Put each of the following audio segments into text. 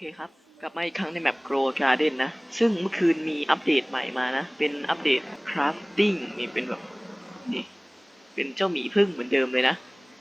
เคครับ กลับมาอีกครั้งในแมป Grow Garden นะ ซึ่งเมื่อคืนมีอัปเดตใหม่มานะ เป็นอัปเดต crafting นี่เป็นแบบนี่เป็นเจ้าหมีพึ่งเหมือนเดิมเลยนะ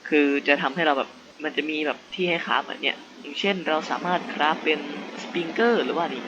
คือจะทำให้เราแบบมันจะมีแบบที่ให้คราฟแบบเนี้ยอย่างเช่นเราสามารถคราฟเป็นสปริงเกอร์หรือว่านี่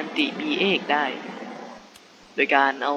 anti b เอกได้ โดยการเอา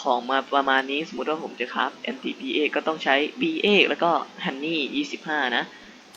ของมาประมาณนี้สมมติว่าผมจะคราฟ anti b เอกก็ต้องใช้ b เอกแล้วก็ honey 25นะ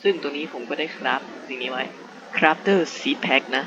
ซึ่งตัวนี้ผมก็ได้คราฟสิ่งนี้ไว้ crafter seed pack นะ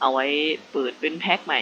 เอาไว้เปิดเป็นแพ็คใหม่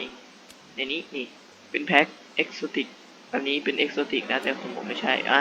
ในนี้นี่เป็นแพ็ค exotic อันนี้เป็น exotic นะ แต่ของผมไม่ใช่อะ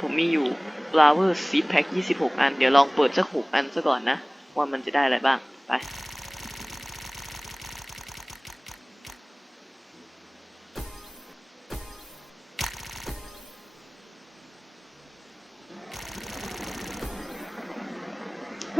ผมมีอยู่ flower seed pack 26 อัน เดี๋ยวลองเปิดสัก 6 อันซะก่อนนะ ว่ามันจะได้อะไรบ้าง ไป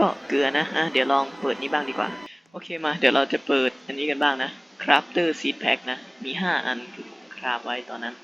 ก็เกลือนะอะเดี๋ยวลองเปิดนี้บ้างดีกว่า โอเคมา เดี๋ยวเราจะเปิดอันนี้กันบ้างนะ crafter seed pack นะ มี 5 อันคือคราฟไว้ตอนนั้น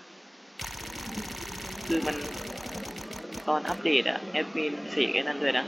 คือมันตอนอัปเดตอะแอดมินเสกไอ้นั่นด้วยนะ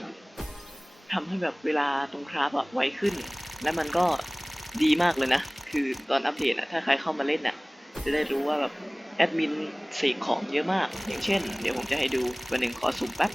ทำให้แบบเวลาตรงคราฟอะไวขึ้น และมันก็ดีมากเลยนะ คือตอนอัปเดตอะถ้าใครเข้ามาเล่นอะจะได้รู้ว่าแบบแอดมินเสกของเยอะมาก อย่างเช่น เดี๋ยวผมจะให้ดูวันหนึ่งขอสุ่มแป๊บ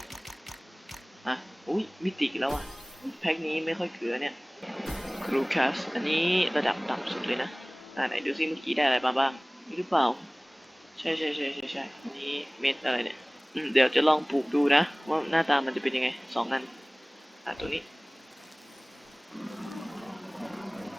อุ้ยมิติแล้วอะแพ็คนี้ไม่ค่อยเกลือเนี่ยครูคัสอันนี้ระดับต่ำสุดเลยนะอ่าไหนดูซิเมื่อกี้ได้อะไรมาบ้างนี่หรือเปล่า ใช่ใช่ใช่ใช่ใช่อันนี้เม็ดอะไรเนี่ยอืมเดี๋ยวจะลองปลูกดูนะ ว่าหน้าตามันจะเป็นยังไงสองอันอะตัวนี้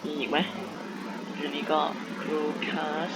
มีอีกไหมอันนี้ก็ครูคัส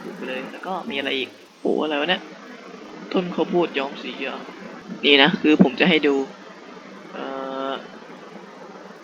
ปลูกไปเลยแล้วก็มีอะไรอีกโอ้อะไรวะเนี่ยต้นข้าวโพดย้อมสีเหรอนี่นะคือผมจะให้ดู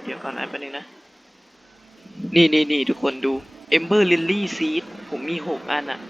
เดี๋ยวก่อนนะแป๊บนึงนะ นี่นี่นี่ทุกคนดู Ember Lily Seed ผมมีหกอันอะ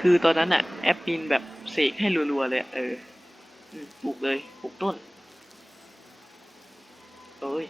คือตอนนั้นอะแอปมินแบบเสกให้รัวๆเลยอะเออปลูกเลยปลูกต้นเอ้ย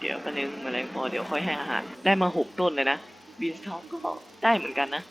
เดี๋ยวแป๊บนึงแมลงพอเดี๋ยวค่อยให้อาหาร ได้มาหกต้นเลยนะบีนสตอกก็ได้เหมือนกันนะ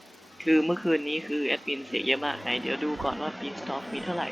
คือเมื่อคืนนี้คือแอดมินเสกเยอะมากไหนเดี๋ยวดูก่อนว่าบีนสตอกมีเท่าไหร่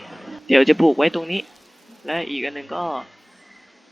เดี๋ยวจะปลูกไว้ตรงนี้ และอีกอันหนึ่งก็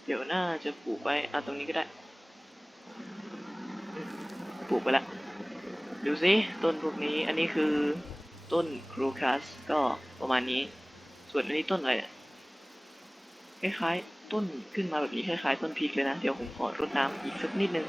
เดี๋ยวน่าจะปลูกไว้อะตรงนี้ก็ได้ ปลูกไปละดูสิต้นพวกนี้อันนี้คือต้นครูคัสก็ประมาณนี้ ส่วนอันนี้ต้นอะไรเนี่ยคล้ายๆต้นขึ้นมาแบบนี้คล้ายๆต้นพริกเลยนะ เดี๋ยวผมขอรดน้ำอีกสักนิดนึง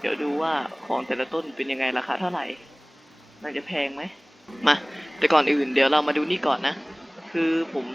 เดี๋ยวดูว่าของแต่ละต้นเป็นยังไงราคาเท่าไหร่มันจะแพงไหมมา แต่ก่อนอื่นเดี๋ยวเรามาดูนี่ก่อนนะ คือผม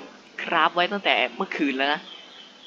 คราฟไว้ตั้งแต่เมื่อคืนแล้วนะ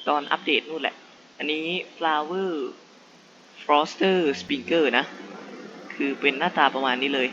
ตอนอัปเดตนู่นแหละ อันนี้ flower froster sprinkler นะ คือเป็นหน้าตาประมาณนี้เลย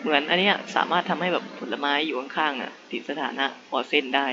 เหมือนอันนี้สามารถทำให้แบบผลไม้อยู่ข้างๆอะติดสถานะพอเส้นได้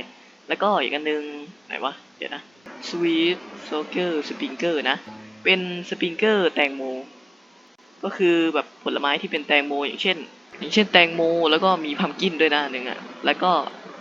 แล้วก็อีกอันนึง ไหนวะ เดี๋ยวนะ sweet soaker sprinkler นะ เป็นสปริงเกอร์แตงโม ก็คือแบบผลไม้ที่เป็นแตงโม อย่างเช่น อย่างเช่นแตงโม แล้วก็มีพัมกินด้วยนะหนึ่งอะ แล้วก็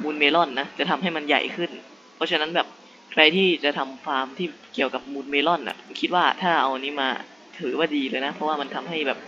มูนเมลอนนะ จะทำให้มันใหญ่ขึ้น เพราะฉะนั้นแบบ ใครที่จะทำฟาร์มที่เกี่ยวกับมูนเมลอนอะผมคิดว่าถ้าเอานี้มาถือว่าดีเลยนะ เพราะว่ามันทำให้แบบ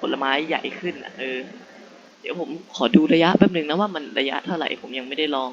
ผลไม้ใหญ่ขึ้นอะเออ เดี๋ยวผมขอดูระยะแป๊บหนึ่งนะว่ามันระยะเท่าไหร่ผมยังไม่ได้ลอง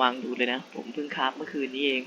วางดูเลยนะ ผมเพิ่งคราฟเมื่อคืนนี้เอง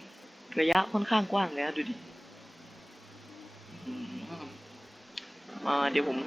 ระยะค่อนข้างกว้างเลยนะดูดิมาเดี๋ยวผม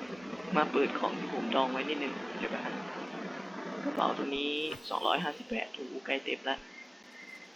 มาเปิดของที่ผมดองไว้นิดนึงเดี๋ยวกันกระเป๋าตัวนี้สองร้อยห้าสิบแปดถูใกล้เต็มแล้ว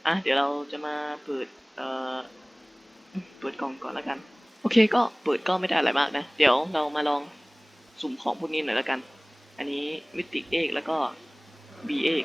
อะเดี๋ยวเราจะมาเปิดเอ่อเปิดกล่องก่อนแล้วกัน โอเคก็เปิดก็ไม่ได้อะไรมากนะ เดี๋ยวเรามาลองสุ่มของพวกนี้หน่อยแล้วกัน อันนี้มิติเอกแล้วก็บีเอก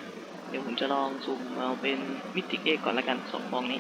เดี๋ยวผมจะลองสุ่มเอาเป็นมิติเอกก่อนแล้วกันสองฟองนี้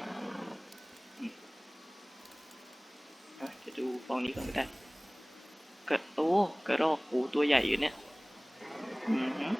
อืมอะจะดูฟองนี้ก่อนก็ได้กระโอ้กระรอกหูตัวใหญ่อยู่เนี่ยอือหือ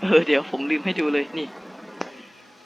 เออเดี๋ยวผมลืมให้ดูเลยนี่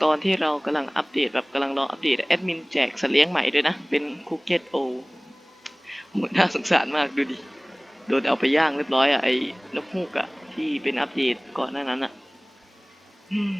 ตอนที่เรากำลังอัปเดตแบบกำลังรออัปเดตแอดมินแจกสเลี้ยงใหม่ด้วยนะ เป็นคุกเก็ตโอโหน่าสงสารมากดูดิ โดนเอาไปย่างเรียบร้อยอะไอ้นกฮูกอะที่เป็นอัปเดตก่อนหน้านั้นอะ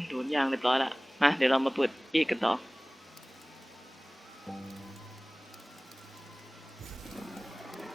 โดนย่างเรียบร้อยละมาเดี๋ยวเรามาเปิดเอกกันต่อ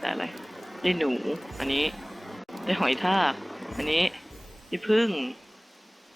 ได้อะไรได้หนู อันนี้ ได้หอยทาก อันนี้ได้พึ่ง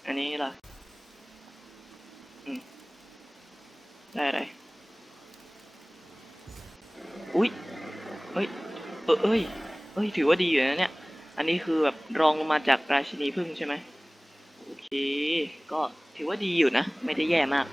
อันนี้ล่ะ ได้อะไร อุ้ยเอ้ย เออเอ้ยเอ้ย ถือว่าดีอยู่นะเนี่ย อันนี้คือแบบรองลงมาจากราชินีพึ่งใช่ไหมโอเค ก็ถือว่าดีอยู่นะ ไม่ได้แย่มาก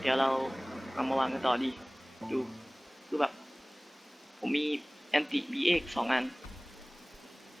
เดี๋ยวเราเอามาวางกันต่อดี ดูคือแบบ ผมมีแอนติบีเอ็กสองอัน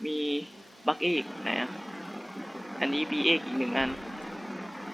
มีบักเอ็กไหนอะอันนี้บีเอ็กอีกหนึ่งอัน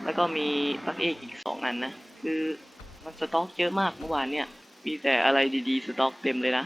แล้วก็มีบักเอ็กอีกสองอันนะ คือ มันสต็อกเยอะมากเมื่อวานเนี่ย มีแต่อะไรดีๆ สต็อกเต็มเลยนะ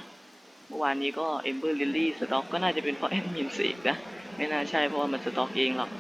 เมื่อวานนี้ก็ Ember Lily สต็อกก็น่าจะเป็นเพราะแอดมินเสกนะ ไม่น่าใช่เพราะว่ามันสต็อกเองหรอก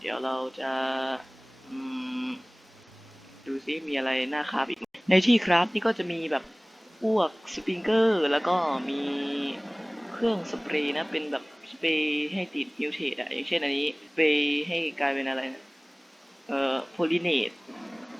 เดี๋ยวเราจะดูซิมีอะไรน่าคราฟอีก ในที่คราฟนี่ก็จะมีแบบพวกสปริงเกอร์แล้วก็มีเครื่องสเปรย์นะ เป็นแบบสเปรย์ให้ติดมิวเทตอะอย่างเช่นอันนี้สเปรย์ให้กลายเป็นอะไรนะเอ่อโพลิเนต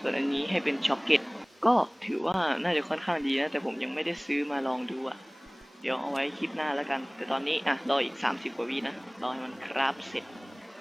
ส่วนอันนี้ให้เป็นช็อกเก็ตก็ถือว่าน่าจะค่อนข้างดีนะ แต่ผมยังไม่ได้ซื้อมาลองดูอะเดี๋ยวเอาไว้คลิปหน้าแล้วกัน แต่ตอนนี้อะรออีก 30 กว่าวินะ รอให้มันคราฟเสร็จ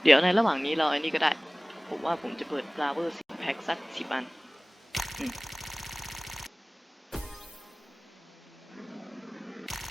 เดี๋ยวในระหว่างนี้เราอันนี้ก็ได้ ผมว่าผมจะเปิด flower 10แพ็คสัก10อันอ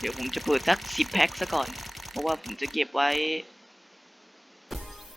เดี๋ยวผมจะเปิดสัก10แพ็คซะก่อน เพราะว่าผมจะเก็บไว้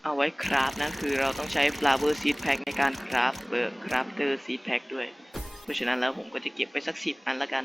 เอาไว้คราฟนะคือเราต้องใช้ flower seed pack ในการคราฟเปิด crafter seed pack ด้วย เพราะฉะนั้นแล้วผมก็จะเก็บไว้สัก10อันละกัน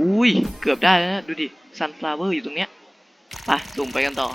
อุ้ย เกือบได้แล้วนะ ดูดิ sunflower อยู่ตรงเนี้ยไปสุ่มไปกันต่อ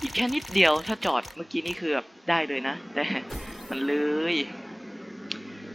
อีกแค่นิดเดียวถ้าจอดเมื่อกี้นี่คือแบบได้เลยนะ แต่มันเลย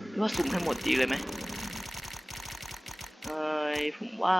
หรือว่าสุ่มให้หมดดีเลยไหมเอยผมว่า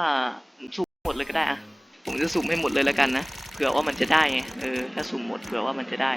สุ่มหมดเลยก็ได้อะ ผมจะสุ่มให้หมดเลยแล้วกันนะเผื่อว่ามันจะได้ไงเออถ้าสุ่มหมดเผื่อว่ามันจะได้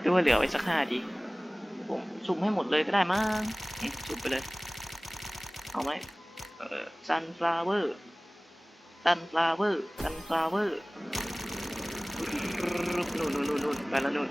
หรือว่าเหลือไว้สักห้าดีผมสุ่มให้หมดเลยก็ได้มั้งสุ่มไปเลย เอาไหมเอ่อ sunflower sunflower sunflower นู่นนู่นนู่นนู่นไปแล้วนู่น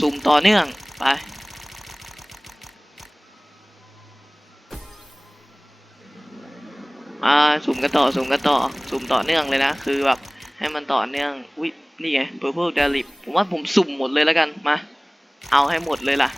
สุ่มต่อเนื่องไป อ่าสุ่มกันต่อสุ่มกันต่อสุ่มต่อเนื่องเลยนะ คือแบบให้มันต่อเนื่องอุ้ยนี่ไง purple d a l i p ผมว่าผมสุ่มหมดเลยแล้วกันมา เอาให้หมดเลยล่ะ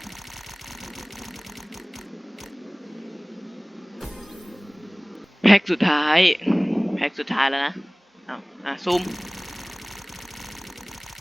แพ็คสุดท้ายแพ็คสุดท้ายแล้วนะเอาอะซูม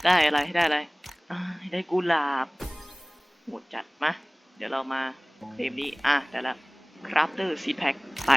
ได้อะไรได้อะไรได้กุหลาบหมดจัดมาเดี๋ยวเรามาเคลมนี้อะแต่ละคราฟเตอร์ซีแพ็คไป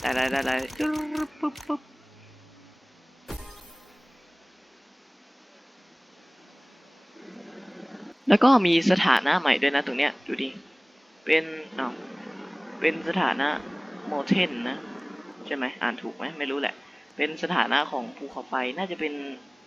ได้ได้ได้ได้จึ๊บปุ๊บปุ๊บแล้วก็มีสถานะใหม่ด้วยนะตรงเนี้ยดูดิ เป็นอ้าวเป็นสถานะโมเทนนะ ใช่ไหมอ่านถูกไหมไม่รู้แหละ เป็นสถานะของภูเขาไฟน่าจะเป็น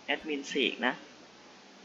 แอดมินเสกนะ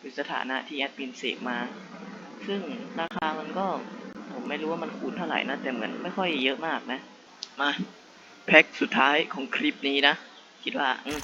เป็นสถานะที่แอดมินเสกมา ซึ่งราคามันก็ ผมไม่รู้ว่ามันคูณเท่าไหร่นะ แต่เหมือนไม่ค่อยเยอะมากนะ มา แพ็คสุดท้ายของคลิปนี้นะ คิดว่า อืม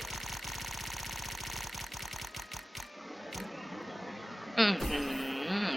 อืมอืม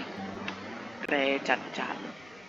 แกรจัดจัด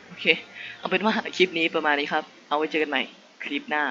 โอเค เอาเป็นว่าคลิปนี้ประมาณนี้ครับ เอาไว้เจอกันใหม่ คลิปหน้า